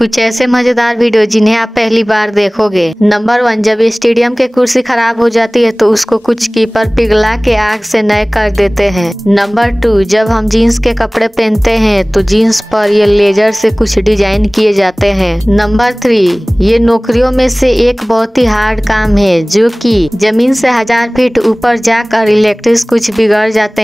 कुछ ऐसे मज़ेदार वीडियो जिन्हें आप पहली बार देखोगे। नंबर वन, जब स्टेडियम के कुर्सी खराब हो जाती है तो उसको कुछ कीपर पिघला के आग से नए कर देते हैं। नंबर टू, जब हम जीन्स के कपड़े पहनते हैं तो जीन्स पर ये लेजर से कुछ डिज़ाइन किए जाते हैं। नंबर थ्री, ये नौकरियों में से एक बहुत ही हार्ड काम है, जो कि ज़मीन से हज़ार फीट ऊपर जाकर इलेक्ट्रिक कुछ बिगड़ जाते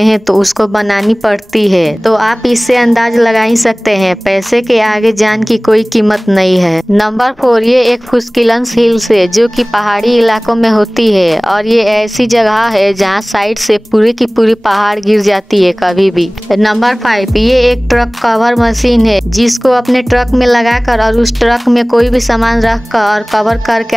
हैं तो उसको बनानी पड़ती है। तो आप इससे अंदाज लगा ही सकते हैं, पैसे के आगे जान की कोई कीमत नहीं है। नंबर फोर, ये एक फुस्किलन हिल्स है जो कि पहाड़ी इलाकों में होती है, और ये ऐसी जगह है जहाँ साइड से पूरी की पूरी पहाड़ गिर जाती है कभी भी। नंबर फाइव, ये एक ट्रक कवर मशीन है, जिसको अपने ट्रक में लगाकर और उस ट्रक में कोई भी सामान रख कर और कवर करके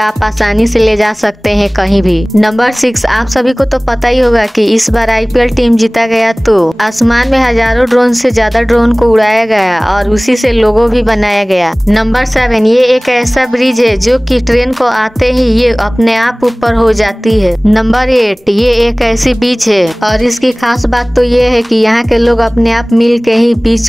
आप आसानी से ले जा सकते हैं कहीं भी। नंबर सिक्स, आप सभी को तो पता ही होगा कि इस बार आईपीएल टीम जीता गया तो आसमान में हज़ारों ड्रोन से ज़्यादा ड्रोन को उड़ाया गया और उसी से लोगो भी बनाया गया। नंबर सेवन, ये एक ऐसा ब्रिज है जो कि ट्रेन को आते ही ये अपने आप ऊपर हो जाती है। नंबर एट, ये एक ऐसी बीच है और इसकी खास बात तो ये है कि यहाँ के लोग अपने आप मिल के ही बीच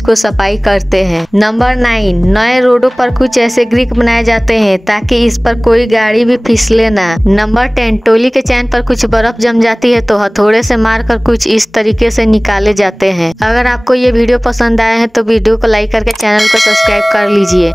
को सफ़ाई करते हैं। नंबर नाइन, नए रोडों पर कुछ ऐसे ग्रिक बनाए जाते हैं ताकि इस पर कोई गाड़ी भी फिसले ना। नंबर टेन, टोली के चैन पर कुछ बर्फ़ जम जाती है तो हथौड़े से मारकर कुछ इस तरीके से निकाले जाते हैं। अगर आपको ये वीडियो पसंद आया है तो वीडियो को लाइक करके चैनल को सब्सक्राइब कर लीजिए।